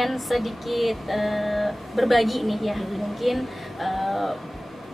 pengen sedikit uh, berbagi nih ya, hmm. mungkin uh,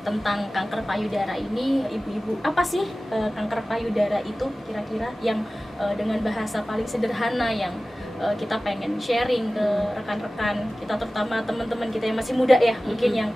tentang kanker payudara ini. Ibu-ibu apa sih uh, kanker payudara itu kira-kira yang uh, dengan bahasa paling sederhana yang uh, kita pengen sharing ke rekan-rekan kita terutama teman-teman kita yang masih muda ya mungkin yang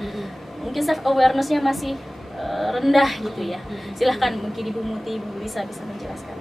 mungkin self awarenessnya masih uh, rendah gitu ya. Silahkan mungkin ibu Muti ibu Lisa bisa menjelaskan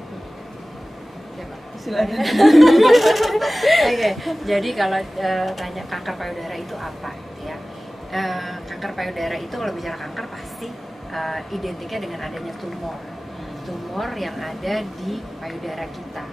silahkan oke okay. jadi kalau uh, tanya kanker payudara itu apa gitu ya. Uh, kanker payudara itu kalau bicara kanker pasti uh, identiknya dengan adanya tumor. Tumor yang ada di payudara kita.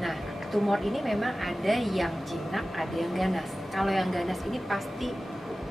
Nah tumor ini memang ada yang jinak ada yang ganas. Kalau yang ganas ini pasti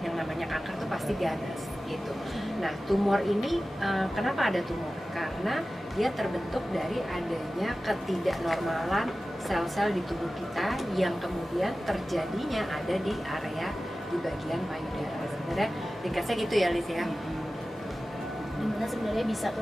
yang namanya kanker itu pasti ganas gitu. Nah tumor ini uh, kenapa ada tumor? Karena dia terbentuk dari adanya ketidaknormalan sel-sel di tubuh kita yang kemudian terjadinya ada di area di bagian payudara. Sebenarnya ringkasnya gitu ya Lis ya? Di mana sebenarnya bisa ke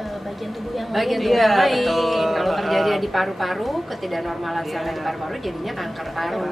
uh, bagian tubuh yang bagian tubuh yang lain. iya, kalau terjadi di paru-paru ketidaknormalan yeah. sel di paru-paru jadinya kanker paru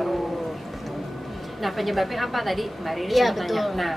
nah penyebabnya apa tadi? Mbak Riri yeah, tanya. nah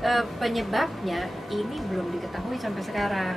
uh, penyebabnya ini belum diketahui sampai sekarang.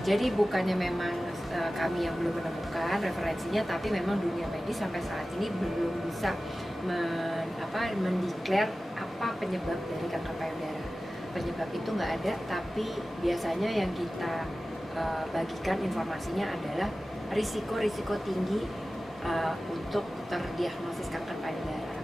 Jadi bukannya memang uh, kami yang belum menemukan referensinya tapi memang dunia medis sampai saat ini belum bisa men, apa mendeklar apa penyebab dari kanker payudara. Penyebab itu nggak ada tapi biasanya yang kita uh, bagikan informasinya adalah risiko-risiko tinggi uh, untuk terdiagnosis kanker payudara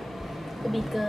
lebih ke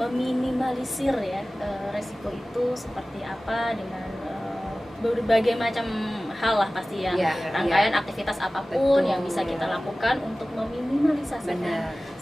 meminimalisir ya uh, resiko itu seperti apa dengan uh, berbagai macam hal lah pasti ya, ya rangkaian ya. aktivitas apa pun Betul. yang bisa kita lakukan untuk meminimalisasi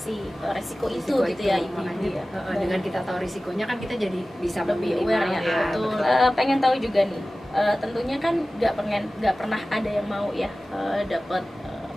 si resiko, resiko itu, itu gitu ya ibu ya. Uh, dengan kita tahu risikonya kan kita jadi bisa lebih aware ya, ya betul. betul. Uh, pengen tahu juga nih uh, tentunya kan nggak pengen nggak pernah ada yang mau ya uh, dapat uh,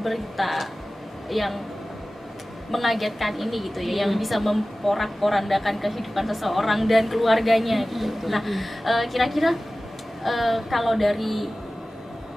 berita yang mengagetkan ini gitu ya hmm. yang bisa memporak-porandakan kehidupan seseorang dan keluarganya gitu. Hmm. Nah, kira-kira uh, kalau dari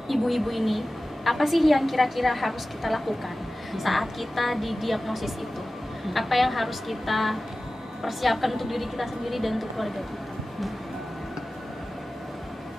ibu-ibu ini apa sih yang kira-kira harus kita lakukan hmm. saat kita didiagnosis itu hmm. apa yang harus kita persiapkan untuk diri kita sendiri dan untuk keluarga kita hmm.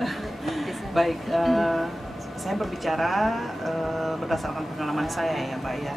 baik uh, saya berbicara uh, berdasarkan pengalaman saya ya mbak ya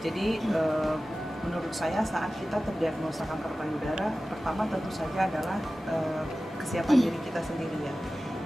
jadi uh, menurut saya saat kita terdiagnosa kanker payudara pertama tentu saja adalah uh, kesiapan diri kita sendiri ya.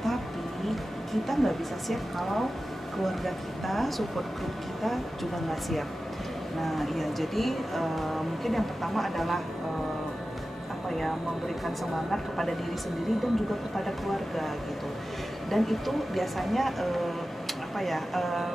Tapi kita nggak bisa siap kalau keluarga kita support group kita juga nggak siap. Nah ya jadi uh, mungkin yang pertama adalah uh, apa ya memberikan semangat kepada diri sendiri dan juga kepada keluarga gitu. Dan itu biasanya uh, apa ya uh,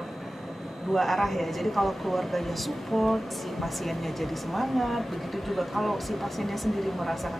dua arah ya. Jadi kalau keluarganya support si pasiennya jadi semangat begitu juga kalau si pasiennya sendiri merasa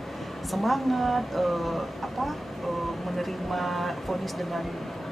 semangat uh, apa uh, menerima vonis dengan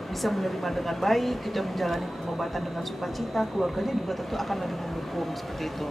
bisa menerima dengan baik kita menjalani pengobatan dengan sukacita keluarganya juga tentu akan lebih mendukung seperti itu.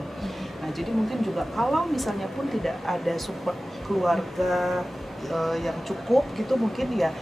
Nah jadi mungkin juga kalau misalnya pun tidak ada support keluarga uh, yang cukup gitu mungkin ya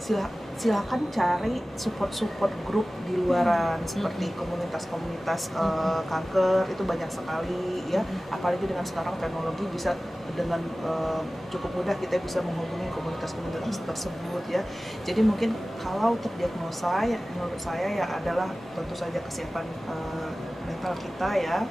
silah silahkan cari support-support grup di luaran hmm. seperti komunitas-komunitas uh, kanker itu banyak sekali ya. Apalagi dengan sekarang teknologi bisa dengan uh, cukup mudah kita bisa menghubungi komunitas-komunitas tersebut ya. Jadi mungkin kalau terdiagnosa ya menurut saya ya adalah tentu saja kesiapan uh, mental kita ya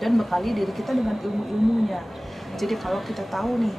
dan bekali diri kita dengan ilmu-ilmunya. Jadi kalau kita tahu nih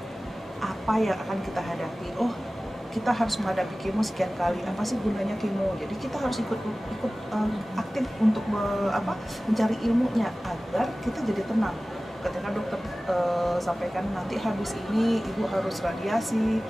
apa yang akan kita hadapi? Oh kita harus menghadapi kemo sekian kali. Apa sih gunanya kemo? Jadi kita harus ikut ikut um, aktif untuk me, apa mencari ilmunya agar kita jadi tenang. Ketika dokter uh, sampaikan nanti habis ini ibu harus radiasi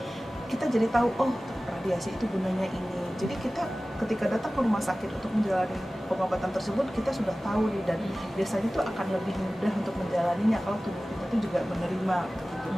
kita jadi tahu oh radiasi itu gunanya ini. Jadi kita ketika datang ke rumah sakit untuk menjalani pengobatan tersebut kita sudah tahu nih dan biasanya itu akan lebih mudah untuk menjalaninya kalau tubuh kita itu juga menerima gitu.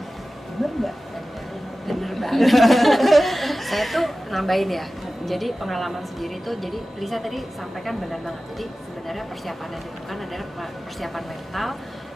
Benar nggak bener banget saya tuh nambahin ya jadi pengalaman sendiri tuh jadi Lisa tadi sampaikan benar banget jadi sebenarnya persiapan yang diperlukan adalah persiapan mental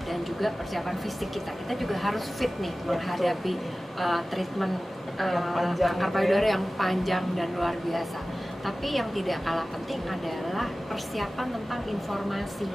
dan juga persiapan fisik kita kita juga harus fit nih ya, menghadapi uh, treatment uh, kanker gitu ya. payudara yang panjang dan luar biasa Tapi yang tidak kalah penting adalah persiapan tentang informasi.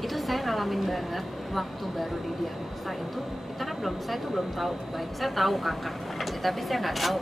Itu saya ngalamin banget waktu baru di diagnosa itu. Kita belum, saya tuh belum tahu baik. Saya tahu kanker, ya, tapi saya nggak tahu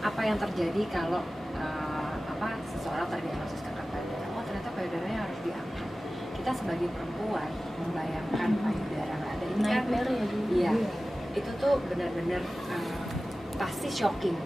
apa yang terjadi kalau uh, apa seseorang terdiagnosis kanker payudara. Oh ternyata payudaranya harus diangkat. Kita sebagai perempuan membayangkan payudara nggak ada ini kan ya dulu Iya, itu tuh benar-benar uh, pasti shocking.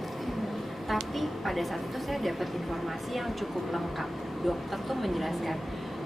Tapi pada saat itu saya dapat informasi yang cukup lengkap. Dokter tuh menjelaskan,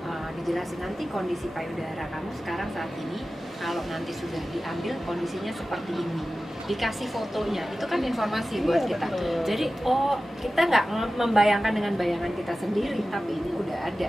uh, dijelasin nanti kondisi payudara kamu sekarang saat ini, kalau nanti sudah diambil kondisinya seperti ini. Dikasih fotonya, itu kan informasi buat Iya, kita. betul. Jadi oh kita nggak membayangkan dengan bayangan kita sendiri, tapi ini udah ada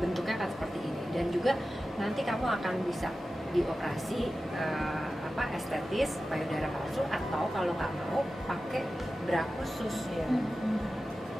bentuknya kan seperti ini. Dan juga nanti kamu akan bisa dioperasi eh, apa estetis payudara palsu atau kalau nggak mau pakai bra khusus. Iya.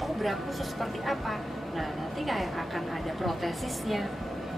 Oh bra khusus seperti apa? Nah nanti kayak akan ada protesisnya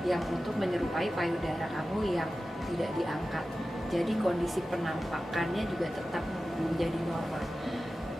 yang untuk menyerupai payudara kamu yang tidak diangkat. Jadi kondisi penampakannya juga tetap menjadi normal.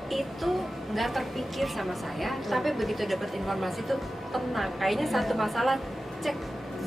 Itu nggak terpikir sama saya, tapi begitu dapat informasi itu tenang. Kayaknya satu masalah cek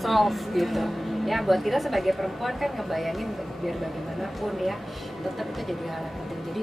solve gitu. Ya buat kita sebagai perempuan kan ngebayangin biar bagaimanapun ya, tetap itu jadi hal yang penting. Jadi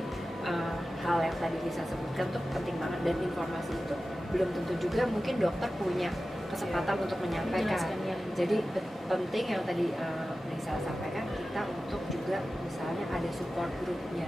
uh, hal yang tadi bisa sebutkan tuh penting banget dan informasi itu belum tentu juga mungkin dokter punya kesempatan untuk menyampaikan. Yang Jadi pe- penting yang tadi uh, Nisa sampaikan kita untuk juga misalnya ada support grupnya,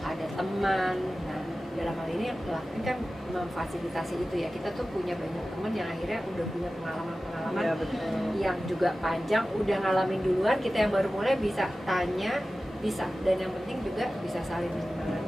ada teman. Nah dalam hal ini yang lakuin kan memfasilitasi itu ya. Kita tuh punya banyak teman yang akhirnya udah punya pengalaman-pengalaman betul. yang juga panjang, udah ngalamin duluan. Kita yang baru mulai bisa tanya, bisa dan yang penting juga bisa saling menyemangati.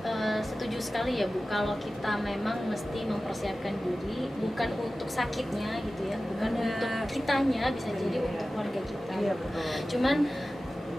Eh, setuju sekali ya bu kalau kita memang mesti mempersiapkan diri bukan untuk sakitnya gitu ya bukan Benar. untuk kitanya bisa jadi Benar. untuk keluarga kita Iya betul. cuman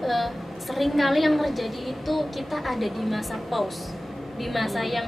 eh, sering kali yang terjadi itu kita ada di masa pause di masa Hmm. yang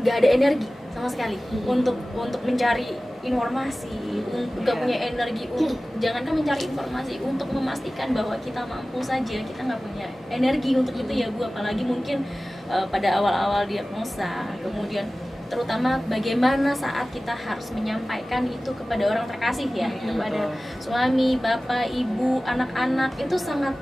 nggak ada energi sama sekali Hmm. untuk untuk mencari informasi untuk nggak Iya. punya energi untuk jangankan mencari informasi untuk memastikan bahwa kita mampu saja kita nggak punya energi untuk itu ya bu apalagi mungkin eh, pada awal-awal diagnosa kemudian terutama bagaimana saat kita harus menyampaikan itu kepada orang terkasih ya Hmm. kepada suami, bapak, ibu, anak-anak itu sangat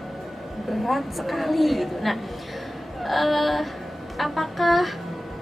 berat sekali gitu. Nah, eh, apakah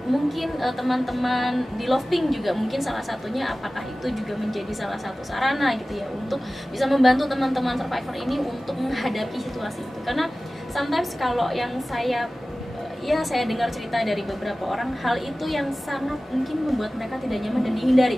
mungkin eh, teman-teman di Loving juga mungkin salah satunya apakah itu juga menjadi salah satu sarana gitu ya untuk bisa membantu teman-teman survivor ini untuk menghadapi situasi itu. Karena sometimes kalau yang saya eh, ya saya dengar cerita dari beberapa orang hal itu yang sangat mungkin membuat mereka tidak nyaman dan dihindari.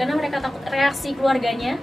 Karena mereka takut reaksi keluarganya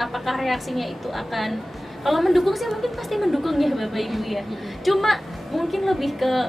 apakah reaksinya itu akan kalau mendukung sih mungkin pasti mendukung ya bapak ibu ya. Cuma mungkin lebih ke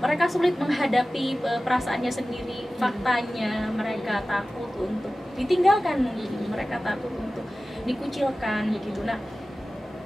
mereka sulit menghadapi eh, perasaannya sendiri faktanya. Mereka takut untuk ditinggalkan mungkin mereka takut untuk dikucilkan gitu. Nah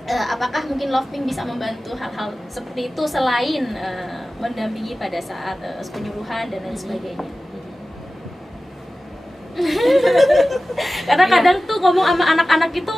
eh, apakah mungkin Loving bisa membantu hal-hal seperti itu selain eh, mendampingi pada saat penyuluhan dan lain sebagainya? Karena kadang tuh ngomong sama anak-anak itu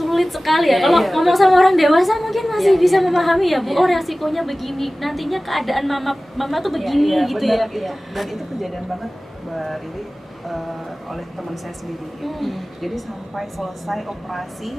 sulit sekali ya. Iya, Kalau iya, ngomong betul. sama orang dewasa mungkin masih Iya, bisa memahami ya, Bu. Oh, resikonya begini. Nantinya keadaan mama mama tuh begini gitu benar, ya. itu. Dan itu kejadian banget Mbak Riri eh, oleh teman saya sendiri. Hmm. Jadi sampai selesai operasi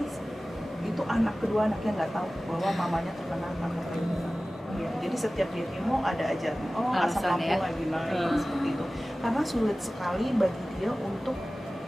itu anak kedua anaknya nggak tahu bahwa mamanya terkena kanker payudara. Ya, jadi setiap dia kemo ada aja oh asam Alasan lambung ya. lagi naik Hmm. seperti itu. Karena sulit sekali bagi dia untuk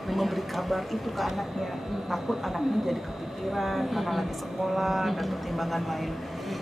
memberi kabar itu ke anaknya. Takut anaknya jadi kepikiran karena Hmm. lagi sekolah dan pertimbangan lain.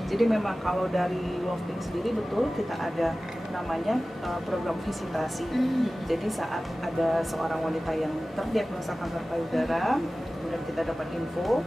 Jadi memang kalau dari Lofting sendiri betul kita ada namanya uh, program visitasi. Hmm. Jadi saat ada seorang wanita yang terdiagnosa kanker payudara, kemudian kita dapat info,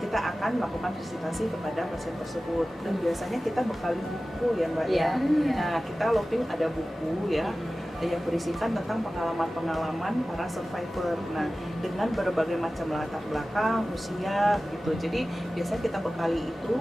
kita akan melakukan visitasi kepada pasien tersebut. Dan biasanya kita bekali buku ya Mbak Iya. ya. Hmm. Nah kita Loping ada buku ya yang berisikan tentang pengalaman-pengalaman para survivor. Nah dengan berbagai macam latar belakang, usia gitu. Jadi biasanya kita bekali itu.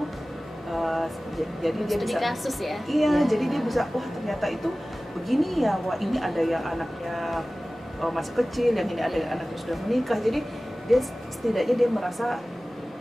uh, jadi dia bisa kasus ya. Iya, Ya. jadi dia bisa wah ternyata itu begini ya, wah ini ada yang anaknya oh, masih kecil, yang ini ada yang anaknya sudah menikah. Jadi dia setidaknya dia merasa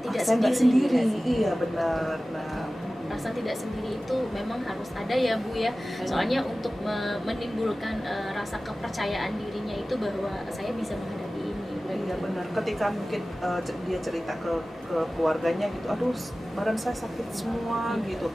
Tidak "Ah, saya nggak sendiri." sendiri. Iya benar. Nah, rasa tidak sendiri itu memang harus ada ya Bu ya soalnya untuk me- menimbulkan eh, rasa kepercayaan dirinya itu bahwa saya bisa menghadapi ini Iya benar. Ketika mungkin uh, dia cerita ke ke keluarganya gitu, aduh badan saya sakit semua gitu.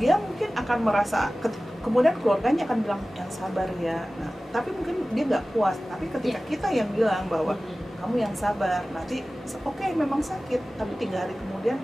Dia mungkin akan merasa kemudian keluarganya akan bilang yang sabar ya. Nah, tapi mungkin dia nggak puas. Tapi ketika kita yang bilang bahwa kamu yang sabar, nanti oke memang sakit, tapi tiga hari kemudian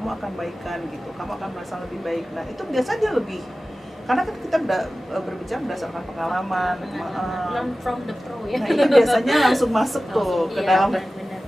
kamu akan baikan gitu. Kamu akan merasa lebih baik. Nah itu biasanya lebih karena kan kita ber- berbicara berdasarkan pengalaman. uh, learn from the pro ya Nah itu biasanya langsung masuk tuh ke Iya, dalam benar-benar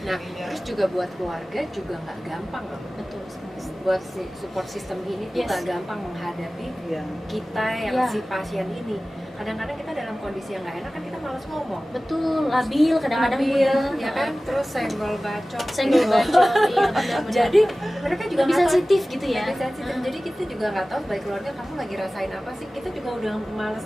Nah, Iya. terus juga buat keluarga juga nggak gampang loh. betul sekali Buat si support system ini tuh Yes. nggak gampang menghadapi Iya. kita yang Iya. si pasien ini. Kadang-kadang kita dalam kondisi yang nggak enak kan kita malas ngomong. betul labil kadang-kadang Labil, ya kan? Terus senggol bacok. senggol bacot iya benar-benar Jadi mereka juga lebih sensitif gitu ya lebih sensitif. Hmm. Jadi kita juga nggak tahu sebagai keluarga kamu lagi rasain apa sih. Kita juga udah males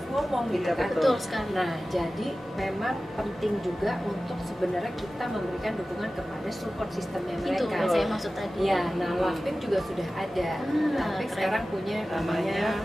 ngomong gitu Iya, kan. betul sekali Nah, jadi memang penting juga untuk sebenarnya kita memberikan dukungan kepada support sistemnya itu mereka. yang saya maksud tadi Ya, nah Lovepink juga sudah ada. Ah, Lovepink keren. sekarang punya namanya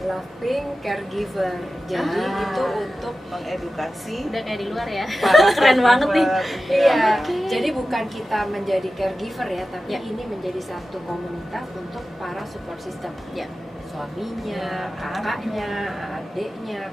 Lovepink Caregiver. Jadi Ah. itu untuk mengedukasi udah kayak di luar ya Keren banget nih. Iya, Oke. jadi bukan kita menjadi caregiver ya, tapi Ya. ini menjadi satu komunitas untuk para support system. Ya. Suaminya, Ya, kakaknya, adiknya,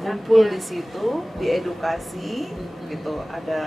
kumpul anaknya. di situ diedukasi gitu ada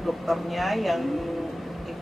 dokternya yang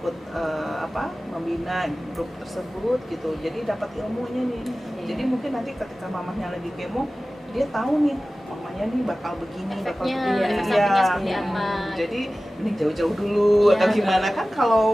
ikut eh, apa membina grup tersebut gitu jadi dapat ilmunya nih Iya. jadi mungkin nanti ketika mamahnya lagi kemo dia tahu nih mamanya nih bakal begini bakal begini Iya. sampingnya seperti Hmm, apa. jadi mending jauh-jauh dulu Iya. atau gimana kan kalau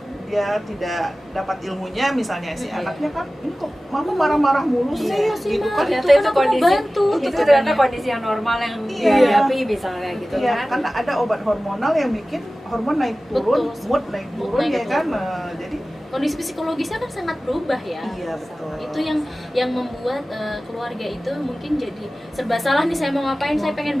dia tidak dapat ilmunya misalnya si Iya. anaknya kan ini kok mama marah-marah mulu sih Iya sih, gitu kan itu kan itu mau kondisi bantu, itu gitu ternyata kan kondisi yang normal yang Iya. dihadapi misalnya gitu Iya, kan. karena ada obat hormonal yang bikin hormon naik turun, Betul. mood naik Mood turun naik ya turun. kan. Nah, jadi kondisi psikologisnya kan sangat berubah ya iya betul. itu yang yang membuat eh, keluarga itu mungkin jadi serba salah nih saya mau ngapain saya pengen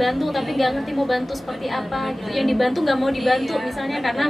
bantu tapi nggak ngerti mau bantu seperti apa gitu yang dibantu nggak mau dibantu Iya, misalnya karena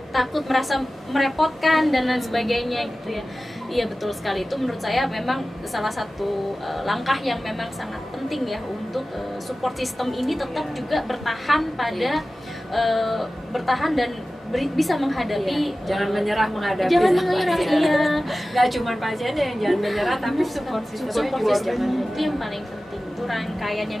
takut merasa merepotkan dan lain sebagainya gitu ya. Iya betul sekali. Itu menurut saya memang salah satu eh, langkah yang memang sangat penting ya untuk eh, support system ini tetap Iya. juga bertahan pada eh, bertahan dan beri- bisa menghadapi Iya. jangan eh, menyerah menghadapi jangan menyerah iya. Nggak cuma pasiennya yang jangan menyerah tapi support systemnya support juga system itu yang paling penting. Itu rangkaian yang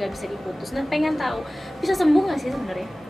nggak bisa diputus. Dan pengen tahu bisa sembuh nggak sih sebenarnya? nah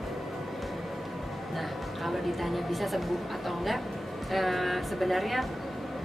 kalau ditanya bisa sembuh atau enggak eh, sebenarnya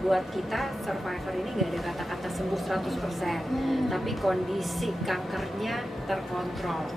buat kita survivor ini nggak ada kata-kata sembuh 100% tapi kondisi kankernya terkontrol.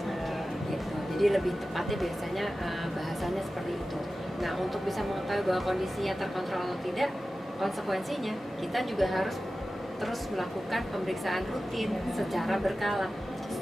Gitu. Jadi lebih tepatnya biasanya eh, bahasanya seperti itu. Nah untuk bisa mengetahui bahwa kondisinya terkontrol atau tidak konsekuensinya kita juga harus terus melakukan pemeriksaan rutin secara berkala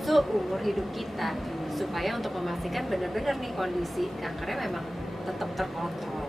seumur hidup kita. Supaya untuk memastikan benar-benar nih kondisi kankernya memang tetap terkontrol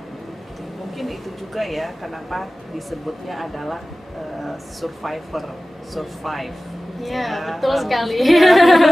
Mungkin itu juga ya kenapa disebutnya adalah eh, survivor, survive. Iya, Ya. betul sekali.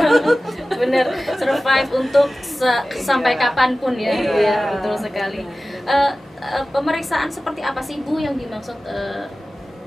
Bener, survive untuk se- sampai Iya. kapan pun ya. Iya. Iya, betul sekali. Eh, eh, pemeriksaan seperti apa sih Bu yang dimaksud eh,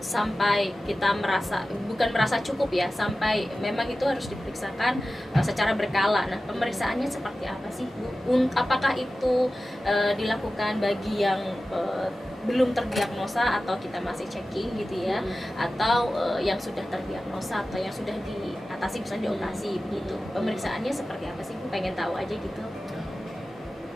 sampai kita merasa bukan merasa cukup ya, sampai memang itu harus diperiksakan eh, secara berkala. Nah, pemeriksaannya seperti apa sih Bu? Un- apakah itu eh, dilakukan bagi yang eh, belum terdiagnosa atau kita masih checking gitu ya? atau eh, yang sudah terdiagnosa atau yang sudah diatasi misalnya dioperasi begitu pemeriksaannya seperti apa sih pengen tahu aja gitu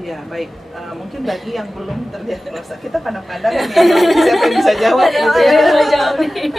Iya baik. Eh, mungkin bagi yang belum terdiagnosa kita kadang-kadang siapa yang bisa jawab gitu ya.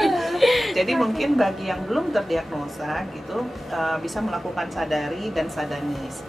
Jadi mungkin bagi yang belum terdiagnosa gitu eh, bisa melakukan sadari dan sadanis.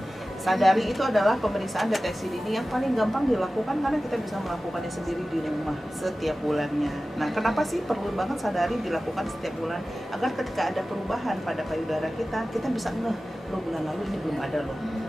Sadari itu adalah pemeriksaan deteksi dini yang paling gampang dilakukan karena kita bisa melakukannya sendiri di rumah setiap bulannya. Nah, kenapa sih perlu banget sadari dilakukan setiap bulan agar ketika ada perubahan pada payudara kita, kita bisa ngeh, lo bulan lalu ini belum ada loh.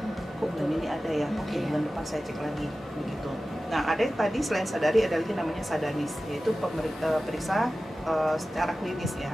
Kok bulan ini ada ya? Oke, Iya. bulan depan saya cek lagi begitu. Nah, ada tadi selain sadari ada lagi namanya sadanis, yaitu pemeri- eh, periksa eh, secara klinis ya.